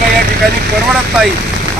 या ठिकाणी परवडत नाही.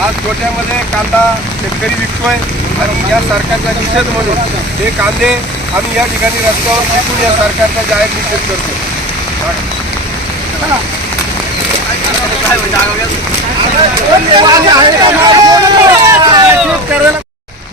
आज गोट्यामध्ये कांदा शेतकरी विकतोय आणि या सरकारचा निषेध म्हणून हे कांदे आम्ही या ठिकाणी रस्त्यावर विकून या सरकारचा जाहीर निषेध करतो.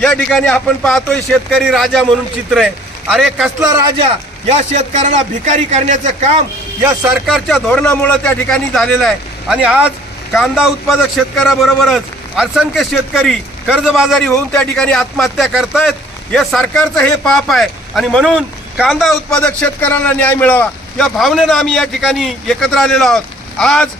या ठिकाणी आपण पाहतोय शेतकरी राजा म्हणून चित्र आहे. अरे कसला राजा? या शेतकऱ्याला भिकारी करण्याचं काम या सरकारच्या धोरणामुळे त्या ठिकाणी झालेलं आहे. आणि आज कांदा उत्पादक शेतकऱ्याबरोबरच असंख्य शेतकरी कर्जबाजारी होऊन त्या ठिकाणी आत्महत्या करतायत. या सरकारचं हे पाप आहे आणि म्हणून कांदा उत्पादक शेतकऱ्याला न्याय मिळावा. या भावनेनं आम्ही या ठिकाणी एकत्र आलेलो आहोत. आज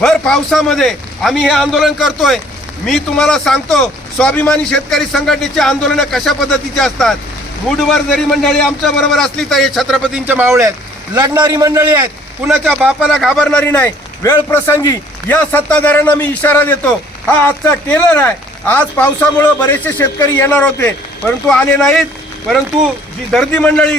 भर पावसामध्ये आम्ही हे आंदोलन करतोय. मी तुम्हाला सांगतो स्वाभिमानी शेतकरी संघटनेची आंदोलनं कशा पद्धतीची असतात? मूडवर जरी मंडळी आमच्या बरोबर असली तर हे छत्रपतींच्या मावळे आहेत लढणारी मंडळी आहेत. कुणाच्या बापाला घाबरणारी नाही. वेळ प्रसंगी या सत्ताधाऱ्यांना मी इशारा देतो. हा आजचा टेलर आहे. आज पावसामुळं बरेचसे शेतकरी येणार होते. परंतु आले नाहीत. परंतु जी दर्दी मंडळी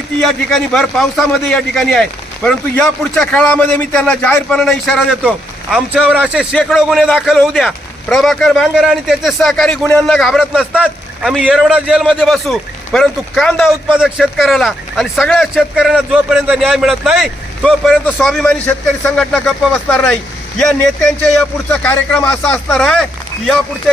ती या ठिकाणी भर पावसामध्ये या ठिकाणी आहे. परंतु या पुढच्या काळामध्ये मी त्यांना जाहीरपणाने इशारा देतो. आमच्यावर असे शेकडो गुन्हे दाखल होऊ द्या. प्रभाकर भांगर आणि त्याचे सहकारी गुन्ह्यांना घाबरत नसतात. आम्ही येरवडा जेलमध्ये बसू. परंतु कांदा उत्पादक शेतकऱ्याला आणि सगळ्या शेतकऱ्यांना जोपर्यंत न्याय मिळत नाही तोपर्यंत स्वाभिमानी शेतकरी संघटना गप्प बसणार नाही. या नेत्यांच्या या पुढचा कार्यक्रम असा असणार आहे या पुढच्या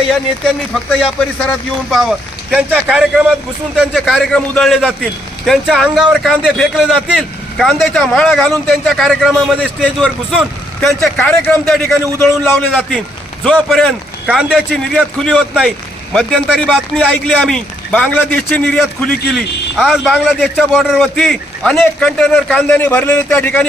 या नेत्यांनी फक्त या परिसरात येऊन पाहावं. त्यांच्या कार्यक्रमात घुसून त्यांचे कार्यक्रम उधळले जातील. त्यांच्या अंगावर कांदे फेकले जातील. कांद्याच्या माळा घालून त्यांच्या कार्यक्रमामध्ये स्टेजवर घुसून त्यांचे कार्यक्रम त्या ठिकाणी उधळून लावले जातील. जोपर्यंत कांद्याची निर्यात खुली होत नाही मध्यंतरी बातमी ऐकली आम्ही. बांगलादेशची निर्यात खुली केली. आज बांगलादेशच्या बॉर्डरवरती अनेक कंटेनर कांद्याने भरलेले त्या ठिकाणी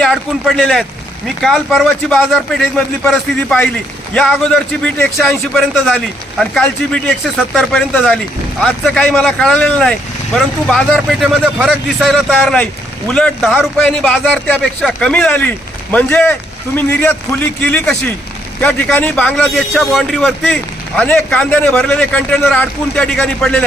अडकून पडलेले आहेत. मी काल परवाची बाजारपेठेमधली परिस्थिती पाहिली. या अगोदरची बीट एकशे ऐंशी पर्यंत झाली आणि कालची बीट एकशे सत्तर पर्यंत झाली. आजचं काही मला कळालेलं नाही परंतु बाजारपेठेमध्ये फरक दिसायला तयार नाही. उलट दहा रुपयांनी बाजार त्यापेक्षा कमी झाली. म्हणजे तुम्ही निर्यात खुली केली कशी? त्या ठिकाणी बांगलादेशच्या बाँड्रीवरती अनेक कांद्याने भरलेले कंटेनर अडकून त्या ठिकाणी पडलेले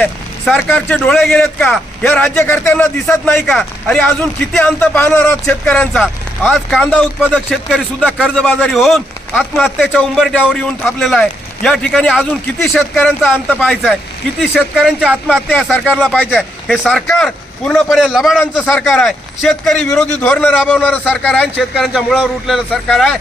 आहे सरकारचे डोळे गेलेत का? या राज्यकर्त्यांना दिसत नाही का? अरे अजून किती अंत पाहणार आहात शेतकऱ्यांचा? आज कांदा उत्पादक शेतकरी सुद्धा कर्जबाजारी होऊन आत्महत्येच्या उंबरट्यावर येऊन थापलेला आहे. या ठिकाणी अजून किती शेतकऱ्यांचा अंत पाहायचा आहे? किती शेतकऱ्यांची आत्महत्या या सरकारला पाहिजे आहे? हे सरकार पूर्णपणे लबाडांचं सरकार आहे. शेतकरी विरोधी धोरणं राबवणारं सरकार आहे आणि शेतकऱ्यांच्या मुळावर उठलेलं सरकार आहे.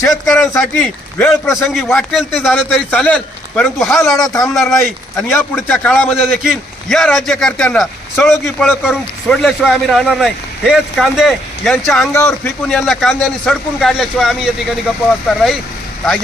शेतकऱ्यांसाठी वेळ प्रसंगी वाटेल ते झालं तरी चालेल. परंतु हा लढा थांबणार नाही. आणि या पुढच्या काळामध्ये देखील या राज्यकर्त्यांना सळोगी पळ करून सोडल्याशिवाय आम्ही राहणार नाही. हेच कांदे यांच्या अंगावर फेकून यांना कांद्याने सडकून काढल्याशिवाय आम्ही या ठिकाणी गप्प वाचणार नाही.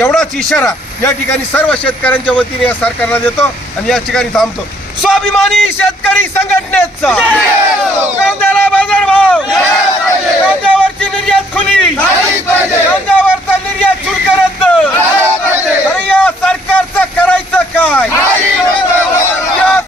एवढाच इशारा या ठिकाणी सर्व शेतकऱ्यांच्या वतीने या सरकारला देतो आणि या ठिकाणी थांबतो. स्वाभिमानी शेतकरी संघटनेचा!